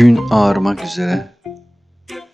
Gün ağarmak üzere.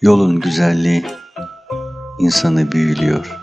Yolun güzelliği insanı büyülüyor.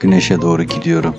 Güneşe doğru gidiyorum.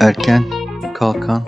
Erken kalkan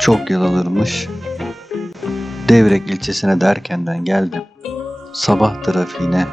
çok alırmış. Devrek ilçesine de erkenden geldim. Sabah trafiğine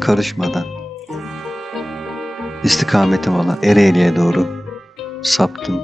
karışmadan istikametim olan Ereğli'ye doğru saptım.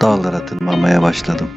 Dağlara tırmanmaya başladım.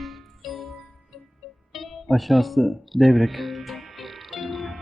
Aşağısı Devrek.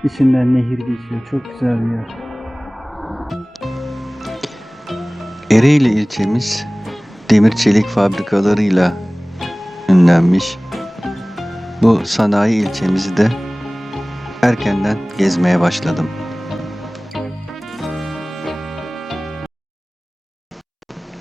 İçinden nehir geçiyor. Çok güzel bir yer. Ereğli ilçemiz demir çelik fabrikalarıyla ünlenmiş. Bu sanayi ilçemizi de erkenden gezmeye başladım.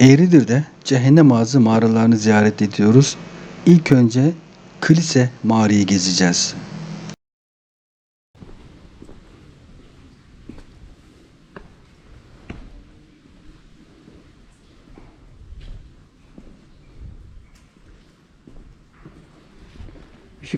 Eğridir'de Cehennem Ağzı mağaralarını ziyaret ediyoruz. İlk önce Kilise mağarayı gezeceğiz.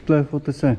Işıklar fotosel.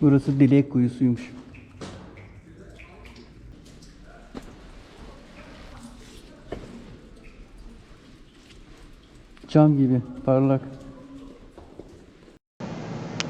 Burası dilek kuyusuymuş. Cam gibi parlak.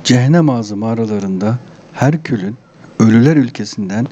Cehennem Ağzı mağaralarında Herkül'ün ölüler ülkesinden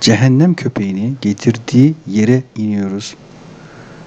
cehennem köpeğini getirdiği yere iniyoruz.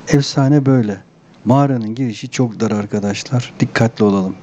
Efsane böyle. Mağaranın girişi çok dar arkadaşlar. Dikkatli olalım.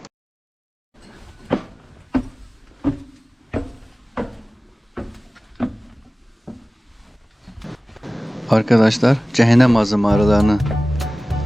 Arkadaşlar Cehennem Ağzı mağaralarını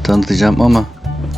tanıtacağım ama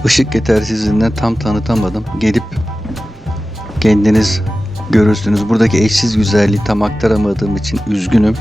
ışık yetersizliğinden tam tanıtamadım. Gelip kendiniz görürsünüz. Buradaki eşsiz güzelliği tam aktaramadığım için üzgünüm.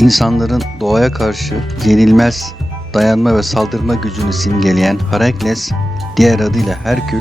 İnsanların doğaya karşı yenilmez dayanma ve saldırma gücünü simgeleyen Herakles, diğer adıyla Herkül,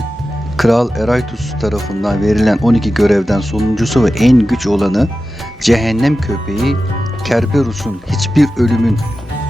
Kral Eraytus tarafından verilen 12 görevden sonuncusu ve en güç olanı Cehennem köpeği Kerberus'un hiçbir ölümün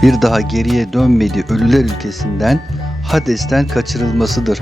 bir daha geriye dönmediği ölüler ülkesinden Hades'ten kaçırılmasıdır.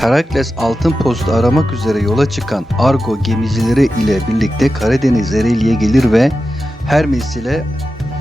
Herakles altın postu aramak üzere yola çıkan Argo gemicileri ile birlikte Karadeniz Ereğli'ye gelir ve Hermes ile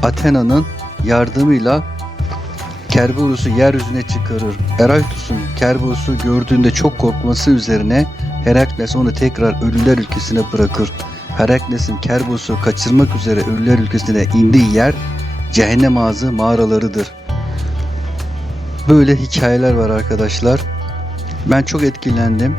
Athena'nın yardımıyla Kerberus'u yeryüzüne çıkarır. Eraytus'un Kerberus'u gördüğünde çok korkması üzerine Herakles onu tekrar ölüler ülkesine bırakır. Herakles'in Kerberus'u kaçırmak üzere ölüler ülkesine indiği yer cehennem ağzı mağaralarıdır. Böyle hikayeler var arkadaşlar. Ben çok etkilendim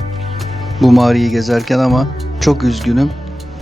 bu mağarayı gezerken ama çok üzgünüm.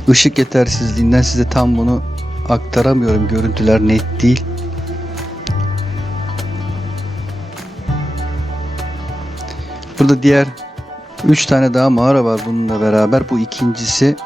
Işık yetersizliğinden size tam bunu aktaramıyorum. Görüntüler net değil. Burada diğer 3 tane daha mağara var bununla beraber. Bu ikincisi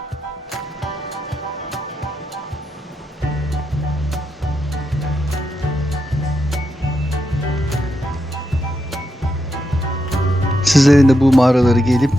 Sizlerin de bu mağaraları gelip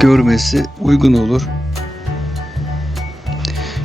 görmesi uygun olur.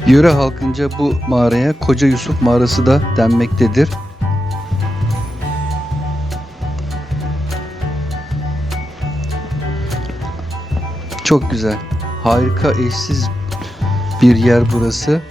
Yöre halkınca bu mağaraya Koca Yusuf Mağarası da denmektedir. Çok güzel. Harika, eşsiz bir yer burası.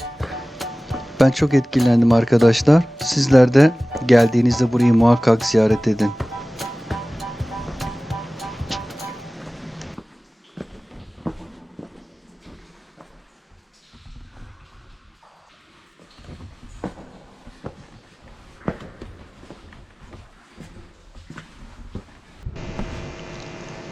Ben çok etkilendim arkadaşlar. Sizler de geldiğinizde burayı muhakkak ziyaret edin.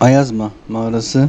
Ayazma mağarası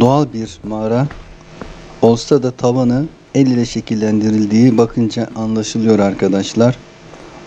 doğal bir mağara olsa da tavanı el ile şekillendirildiği bakınca anlaşılıyor arkadaşlar.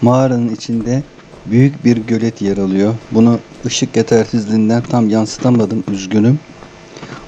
Mağaranın içinde büyük bir gölet yer alıyor. Bunu ışık yetersizliğinden tam yansıtamadım üzgünüm.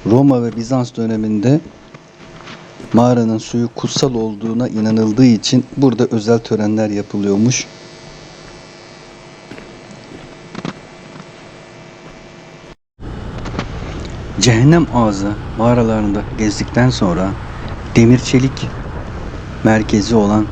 Roma ve Bizans döneminde Mağaranın suyu kutsal olduğuna inanıldığı için burada özel törenler yapılıyormuş. Cehennem ağzı mağaralarında gezdikten sonra demir çelik merkezi olan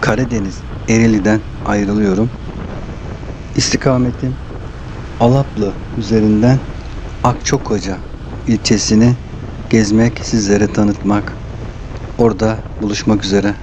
Karadeniz Ereğli'den ayrılıyorum. İstikametim Alaplı üzerinden Akçakoca ilçesini gezmek, sizlere tanıtmak. Orada buluşmak üzere.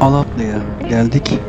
Alaplı'ya geldik.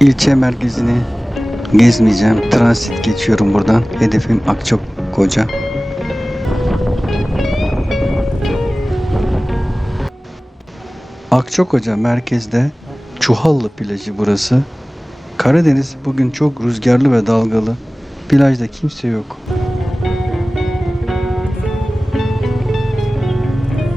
İlçe merkezini gezmeyeceğim. Transit geçiyorum buradan. Hedefim Akçakoca. Akçakoca merkezde Çuhallı plajı burası. Karadeniz bugün çok rüzgarlı ve dalgalı. Plajda kimse yok.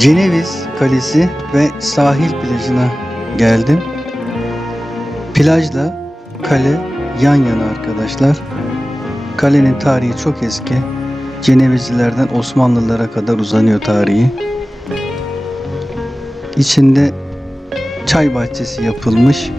Ceneviz Kalesi ve sahil plajına geldim. Plajla kale yan yana arkadaşlar. Kalenin tarihi çok eski. Cenevizlilerden Osmanlılara kadar uzanıyor tarihi. İçinde çay bahçesi yapılmış.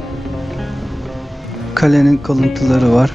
Kalenin kalıntıları var.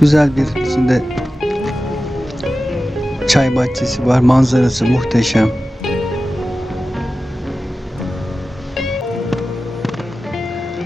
Güzel bir içinde çay bahçesi var. Manzarası muhteşem.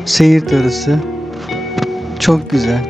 Seyir tarısı çok güzel.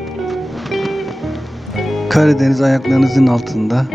Karadeniz ayaklarınızın altında.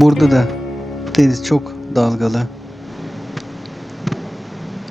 Burada da deniz çok dalgalı.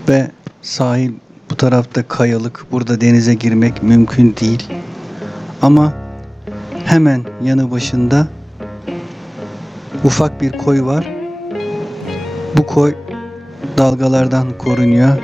Ve sahil bu tarafta kayalık. Burada denize girmek mümkün değil. Ama hemen yanı başında ufak bir koy var. Bu koy dalgalardan korunuyor.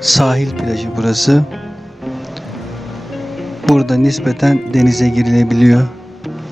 Sahil plajı burası. Burada nispeten denize girilebiliyor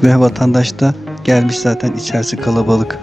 ve vatandaş da gelmiş zaten içerisi kalabalık.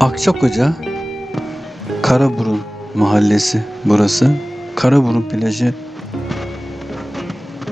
Akçakoca Karaburun mahallesi burası. Karaburun plajı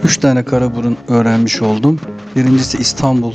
Üç tane karaburun öğrenmiş oldum. Birincisi İstanbul,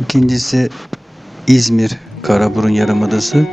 ikincisi İzmir Karaburun Yarımadası,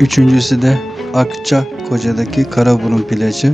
üçüncüsü de Akçakoca'daki Karaburun plajı.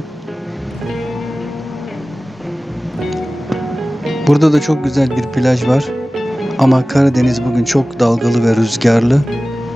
Burada da çok güzel bir plaj var. Ama Karadeniz bugün çok dalgalı ve rüzgarlı.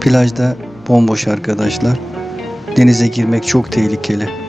Plajda bomboş arkadaşlar. Denize girmek çok tehlikeli.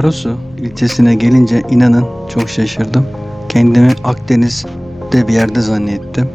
Karasu ilçesine gelince inanın çok şaşırdım. Kendimi Akdeniz'de bir yerde zannettim.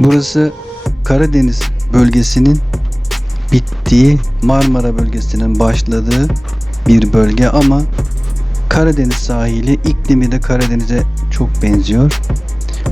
Burası Karadeniz bölgesinin bittiği Marmara bölgesinin başladığı bir bölge ama Karadeniz sahili iklimi de Karadeniz'e çok benziyor.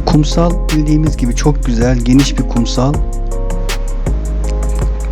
Kumsal bildiğimiz gibi çok güzel, geniş bir kumsal.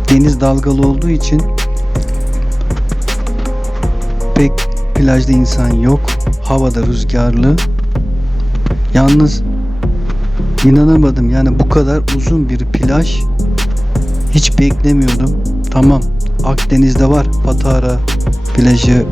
Deniz dalgalı olduğu için plajda insan yok. Havada rüzgarlı. Yalnız inanamadım yani bu kadar uzun bir plaj hiç beklemiyordum. Tamam Akdeniz'de var Patara plajı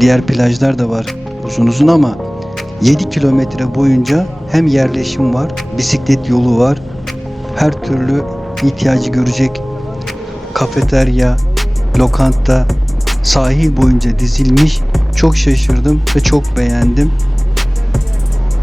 diğer plajlar da var uzun uzun ama 7 kilometre boyunca hem yerleşim var bisiklet yolu var her türlü ihtiyacı görecek kafeterya lokanta sahil boyunca dizilmiş. Çok şaşırdım ve çok beğendim.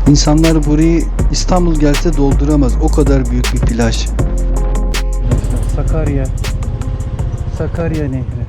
İnsanlar burayı İstanbul gelse dolduramaz. O kadar büyük bir plaj. Sakarya. Sakarya Nehri.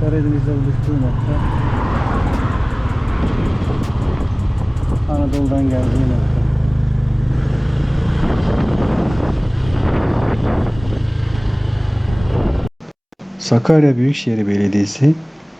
Karadeniz'de buluştuğu nokta. Anadolu'dan geldiği nokta. Sakarya Büyükşehir Belediyesi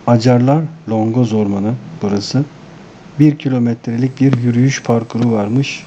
Acarlar Longoz Ormanı burası. Bir kilometrelik bir yürüyüş parkuru varmış.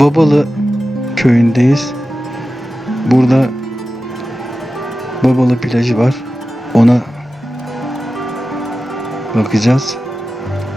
Babalı köyündeyiz. Burada Babalı plajı var. Ona bakacağız.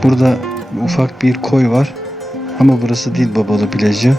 Burada ufak bir koy var. Ama burası değil Babalı plajı.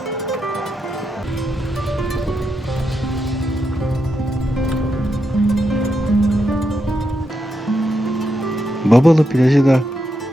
Babalı plajı da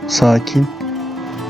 sakin.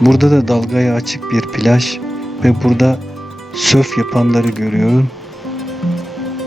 Burada da dalgaya açık bir plaj ve burada sörf yapanları görüyorum.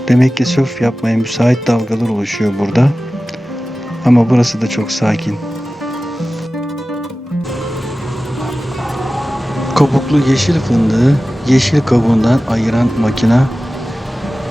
Demek ki sörf yapmaya müsait dalgalar oluşuyor burada. Ama burası da çok sakin. Kabuklu yeşil fındığı yeşil kabuğundan ayıran makine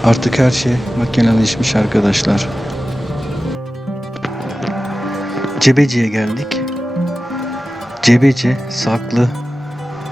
artık her şey makineleşmiş arkadaşlar. Cebeci'ye geldik. Cebeci saklı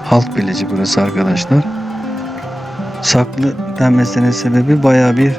halk plajı burası arkadaşlar. Saklı denmesinin sebebi baya bir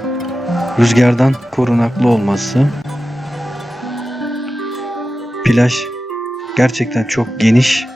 rüzgardan korunaklı olması. Plaj gerçekten çok geniş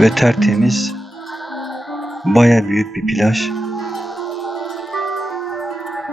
ve tertemiz. Baya büyük bir plaj.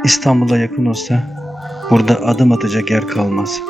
İstanbul'a yakın olsa burada adım atacak yer kalmaz.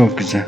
Çok güzel.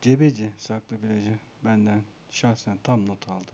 Cebeci saklı plajı benden şahsen tam not aldı.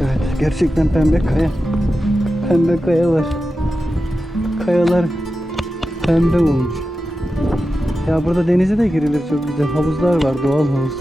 Evet gerçekten pembe kaya. Pembe kayalar. Kayalar pembe olmuş. Ya burada denize de girilir çok güzel. Havuzlar var doğal havuz.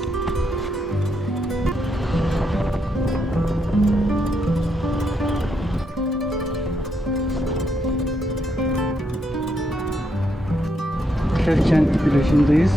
Kerken plajındayız.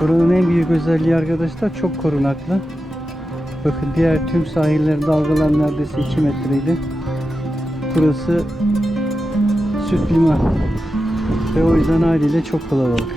Buranın en büyük özelliği arkadaşlar çok korunaklı. Bakın diğer tüm sahiller dalgalar neredeyse 2 metreydi. Burası süt liman. Ve o yüzden haliyle çok kalabalık.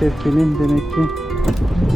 Kefkenin demek ki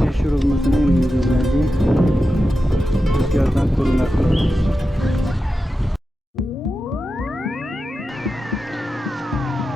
meşhur olmasının en büyük özelliği rüzgardan korunaklı.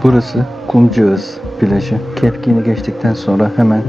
Burası Kumcuağız plajı. Kefken'i geçtikten sonra hemen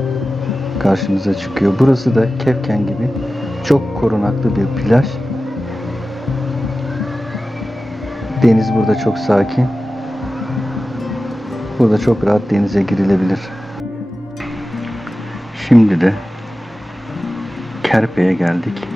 karşımıza çıkıyor. Burası da Kefken gibi çok korunaklı bir plaj. Deniz burada çok sakin. Burada çok rahat denize girilebilir. Şimdi de Kerpe'ye geldik.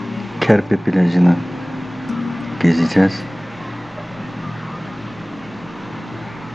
Kerpe plajını gezeceğiz.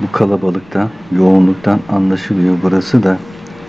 Bu kalabalıkta, yoğunluktan anlaşılıyor. Burası da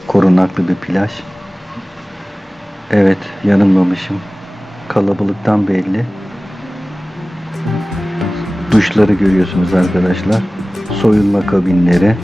korunaklı bir plaj. Evet, yanılmamışım. Kalabalıktan belli. Duşları görüyorsunuz arkadaşlar. Soyunma kabinleri.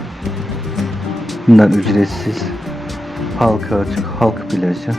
Bunlar ücretsiz. Halka açık, halk plajı.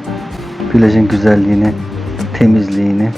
Plajın güzelliğini, temizliğini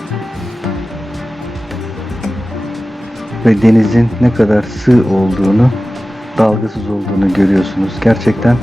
ve denizin ne kadar sığ olduğunu, dalgasız olduğunu görüyorsunuz. Gerçekten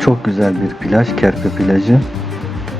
çok güzel bir plaj, Kerpe plajı.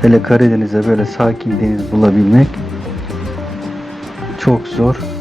Hele Karadeniz'e böyle sakin deniz bulabilmek çok zor.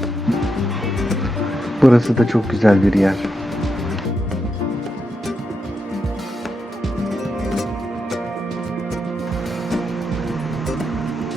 Burası da çok güzel bir yer.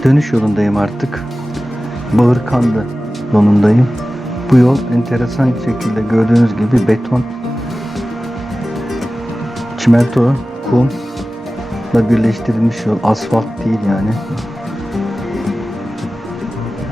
Dönüş yolundayım artık. Bağırkandı yolundayım. Bu yol enteresan şekilde gördüğünüz gibi beton, çimento, kumla birleştirilmiş yol. Asfalt değil yani.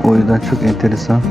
O yüzden çok enteresan.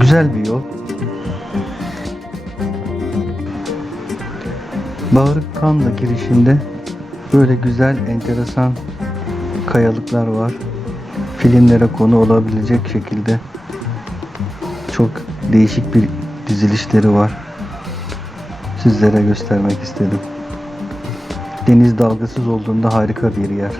Güzel bir yol. Bağırkanlı girişinde böyle güzel enteresan kayalıklar var. Filmlere konu olabilecek şekilde çok değişik bir dizilişleri var. Sizlere göstermek istedim. Deniz dalgasız olduğunda harika bir yer.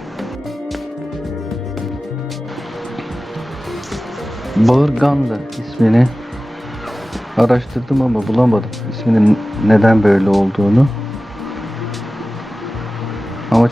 Bağırganlı ismini araştırdım ama bulamadım. İsminin neden böyle olduğunu.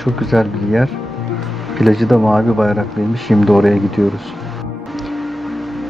Çok güzel bir yer. Plajı da mavi bayraklıymış. Şimdi oraya gidiyoruz.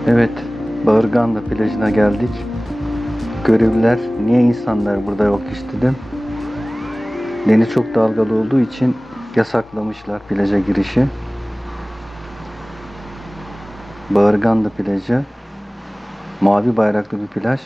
Evet, Bağırganlı plajına geldik. Görevliler niye insanlar burada yok hiç dedim. Deniz çok dalgalı olduğu için yasaklamışlar plaja girişi. Bağırganlı plajı. Mavi bayraklı bir plaj.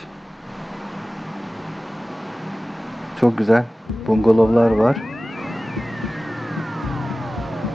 Çok güzel bungalovlar var.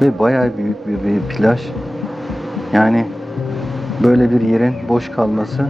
Ve bayağı büyük bir, bir plaj. Yani böyle bir yerin boş kalması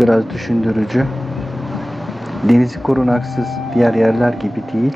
biraz düşündürücü. Denizi korunaksız diğer yerler gibi değil.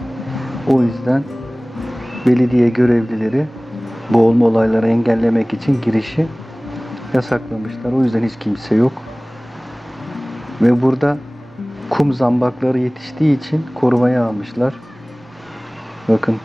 O yüzden belediye görevlileri boğulma olayları engellemek için girişi yasaklamışlar. O yüzden hiç kimse yok. Ve burada kum zambakları yetiştiği için korumaya almışlar. Bakın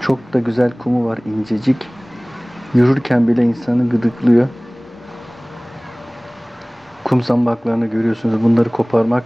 çok da güzel kumu var incecik. Yürürken bile insanı gıdıklıyor. Kum zambaklarını görüyorsunuz. Bunları koparmak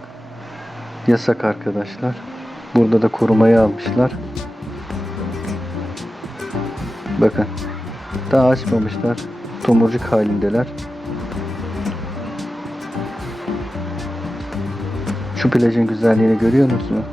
yasak arkadaşlar. Burada da korumaya almışlar. Bakın. Daha açmamışlar. Tomurcuk halindeler. Şu plajın güzelliğini görüyor musunuz?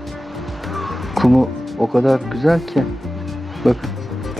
Kumu o kadar güzel ki bakın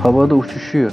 havada uçuşuyor.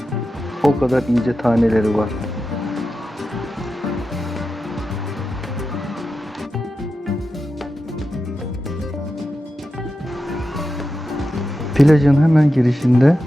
O kadar ince taneleri var. Plajın hemen girişinde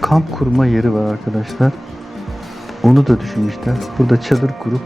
kamp kurma yeri var arkadaşlar. Onu da düşünmüşler. Burada çadır kurup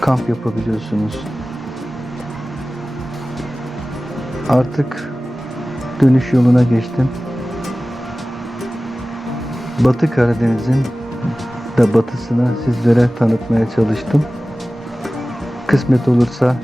kamp yapabiliyorsunuz. Artık dönüş yoluna geçtim. Batı Karadeniz'in de batısını sizlere tanıtmaya çalıştım. Kısmet olursa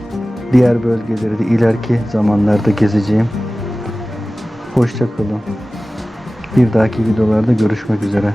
diğer bölgeleri de ileriki zamanlarda gezeceğim. Hoşçakalın. Bir dahaki videolarda görüşmek üzere.